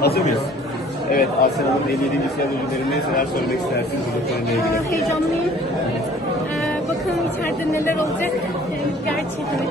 Hazır mıyız? Evet, Asya Hanım'ın 57. sıra ödüllerinde neler söylemek istersiniz törenle ilgili? Ee, heyecanlıyım. Ee, bakalım içeride neler olacak. Ee, gerçi hani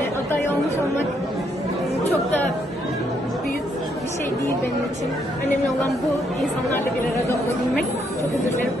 e, aday olmuş olmak e, çok da büyük bir şey değil benim için. Önemli olan bu insanlarla bir arada olabilmek. Çok özür dilerim.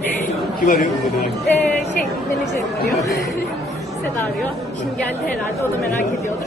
Kim arıyor bu? Ee, şey, menajerim arıyor. Seda arıyor. Şimdi geldi herhalde. O da merak ediyordur.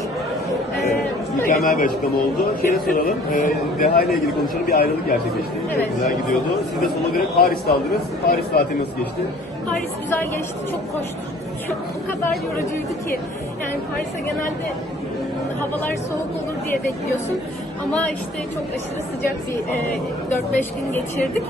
Ee. Mükemmel bir açıklama oldu. Şöyle soralım, e, Deha ile ilgili konuşalım. Bir ayrılık gerçekleşti. Evet. Çok güzel gidiyordu. Siz de sona göre Paris'te aldınız. Paris tatili nasıl geçti? Paris güzel geçti, çok koştu. Çok, o kadar yorucuydu ki. Yani Paris'e genelde ım, havalar soğuk olur diye bekliyorsun. Ama işte çok aşırı sıcak bir e, 4-5 gün geçirdik.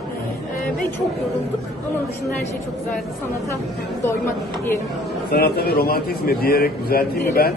E, ve çok yorulduk. Onun dışında her şey çok güzeldi. Sanata doymak diyelim. Sanata ve romantizme diyerek düzelteyim mi ben?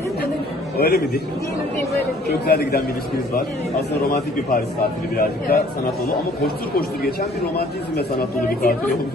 Öyle mi değil? Diyelim diye böyle. Çok güzel de giden bir ilişkiniz var. Aslında romantik bir Paris tatili birazcık da sanat dolu ama koştur koştur geçen bir romantizm ve sanat dolu bir tatil oldu.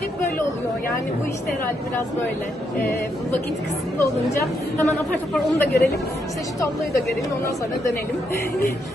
Hep böyle oluyor. Yani bu işte herhalde biraz böyle. Ee, vakit kısıtlı olunca hemen apar topar onu da görelim. İşte şu tabloyu da görelim ondan sonra dönelim.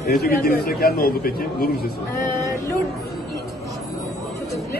En çok Biraz ilginizi böyle. çeken ne oldu peki? Nur Müzesi. Ee, Lur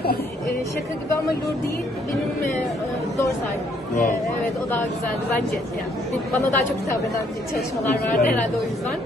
Ee, şaka gibi ama Lur değil. Benim e, e, Dorsal. Wow. Ee, evet o daha güzeldi bence. Yani bana daha çok hitap eden çalışmalar vardı Yani. herhalde o yüzden.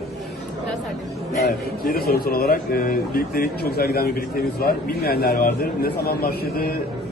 Biraz sardım. Evet. Şey de soru son olarak e, birliktelik çok güzel giden bir birlikteliğiniz var. Bilmeyenler vardır. Ne zaman başladı?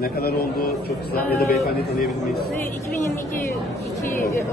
Ne kadar oldu? Çok kısa. Ya da beyefendi tanıyabilir miyiz? Ve 2022 2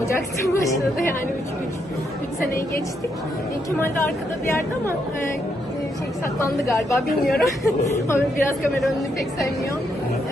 Ocak'ta başladı yani 3 3 3 seneyi geçtik. E, Kemal de arkada bir yerde ama e, e, şey saklandı galiba bilmiyorum. ama biraz kamera önünü pek sevmiyor.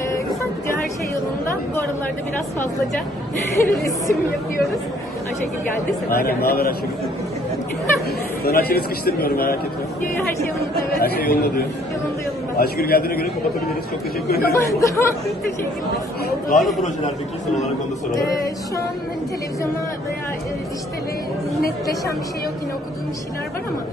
E, güzel gidiyor her şey yolunda. Bu aralarda biraz fazlaca resim yapıyoruz. Ayşegül geldi, Seda Aynen. Ne haber Ayşegül? Sanatçını sıkıştırmıyorum merak etme. Yo, yo, her şey yolunda evet. Her şey yolunda diyor. Yolunda yolunda. Ayşegül geldiğine göre kapatabiliriz. Çok teşekkür ederim. Tamam tamam teşekkürler. Var mı projeler peki? Son olarak onu da soralım. Ee, şu an hani televizyona veya e, dijitale netleşen bir şey yok. Yine okuduğum bir şeyler var ama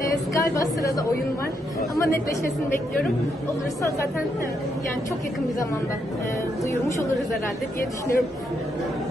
e, galiba sırada oyun var. Ama netleşmesini bekliyorum. Olursa zaten e, yani çok yakın bir zamanda e, duyurmuş oluruz herhalde diye düşünüyorum.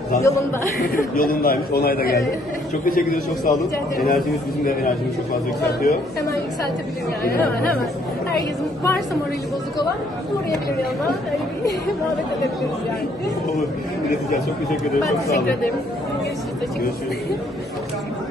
Zaten- Yolunda. Yolundaymış. Onay da geldi. Çok teşekkür ederiz. Çok sağ olun. Rica ederim. Enerjiniz bizim de enerjimizi çok fazla yükseltiyor. hemen yükseltebilirim yani. Hemen hemen. Herkesin varsa morali bozuk olan uğrayabilir yanına. Öyle bir muhabbet edebiliriz yani. Olur. İleteceğiz. Çok teşekkür ederim. Ben çok sağ olun. teşekkür ederim. Görüşürüz. Teşekkür ederim. Görüşürüz.